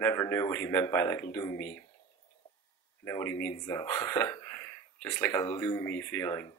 Never knew what he meant by like loomy. I know what he means though. Just like a loomy feeling.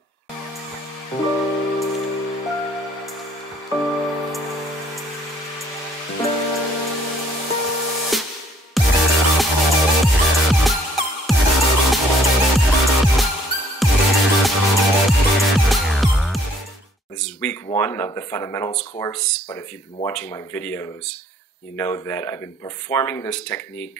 This is week one of the fundamentals course, but if you've been watching my videos, you know that I've been performing this technique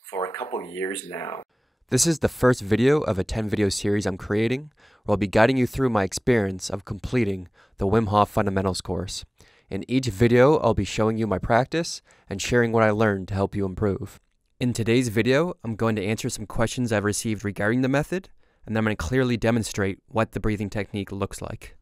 for a couple years now. This is the first video of a 10 video series I'm creating where I'll be guiding you through my experience of completing the Wim Hof Fundamentals course. In each video, I'll be showing you my practice and sharing what I learned to help you improve. In today's video, I'm going to answer some questions I've received regarding the method, and then I'm going to clearly demonstrate what the breathing technique looks like.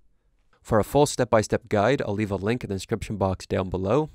For a full step-by-step guide, I'll leave a link in the description box down below.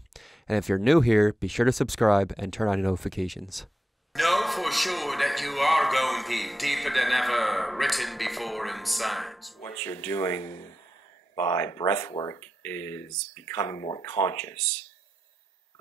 And if you're new here, be sure to subscribe and turn on notifications. Know for sure that you are going deep, deeper than ever written before in science. What you're doing by breath work is becoming more conscious,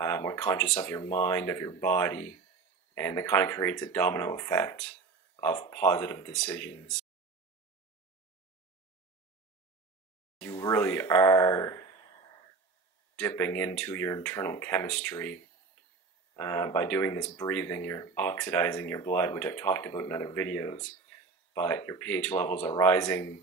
uh, more conscious of your mind, of your body, and that kind of creates a domino effect of positive decisions. You really are dipping into your internal chemistry. Uh, by doing this breathing, you're oxidizing your blood, which I've talked about in other videos. But your pH levels are rising,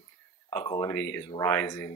alkalinity is rising.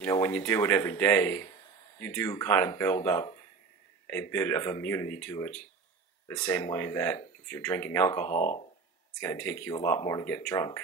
You know, when you do it every day, you do kind of build up a bit of immunity to it. The same way that if you're drinking alcohol, it's going to take you a lot more to get drunk.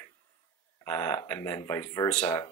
Uh, and then vice versa,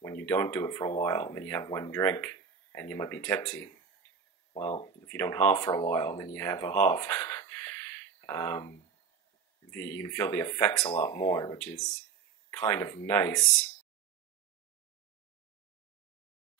when you don't do it for a while, then you have one drink and you might be tipsy. Well, if you don't huff for a while, then you have a huff. um, the, you can feel the effects a lot more, which is kind of nice.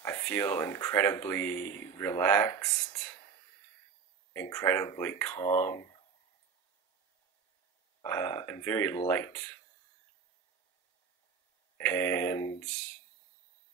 I feel incredibly relaxed, incredibly calm, uh, and very light.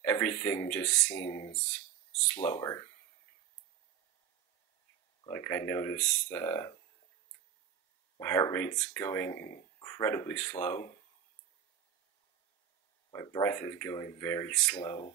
Everything just seems slower. Like I noticed uh, my heart rate's going incredibly slow. My breath is going very slow.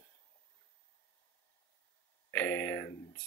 And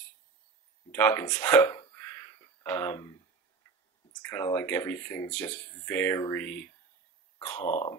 I'm talking slow. Um, it's kind of like everything's just very calm.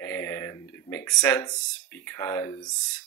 And it makes sense because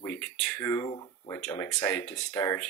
week two, which I'm excited to start,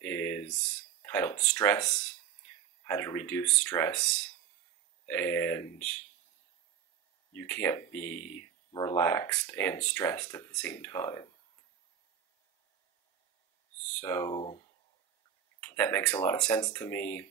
is titled Stress How to Reduce Stress. And you can't be relaxed and stressed at the same time. So that makes a lot of sense to me.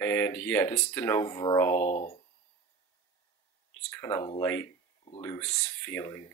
And yeah, just an overall, just kind of light, loose feeling.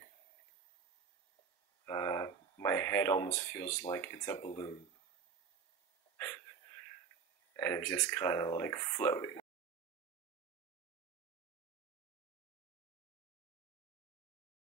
Uh, my head almost feels like it's a balloon. and it's just kind of like floating.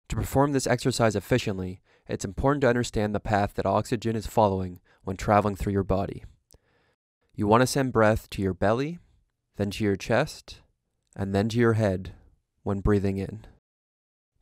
To perform this exercise efficiently, it's important to understand the path that oxygen is following when traveling through your body. You want to send breath to your belly, then to your chest, and then to your head when breathing in.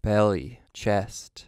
Belly, chest,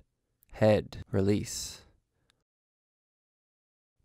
head, release.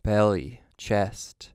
Belly, chest,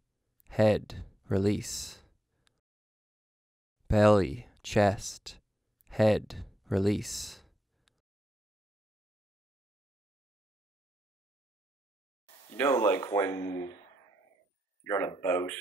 head, release. Belly, chest, head, release. You know, like when you're on a boat,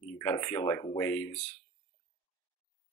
you kind of feel like waves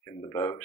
in the boat.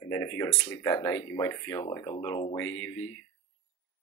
And then if you go to sleep that night, you might feel like a little wavy.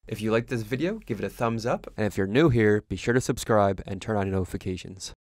If you like this video, give it a thumbs up, and if you're new here, be sure to subscribe and turn on notifications.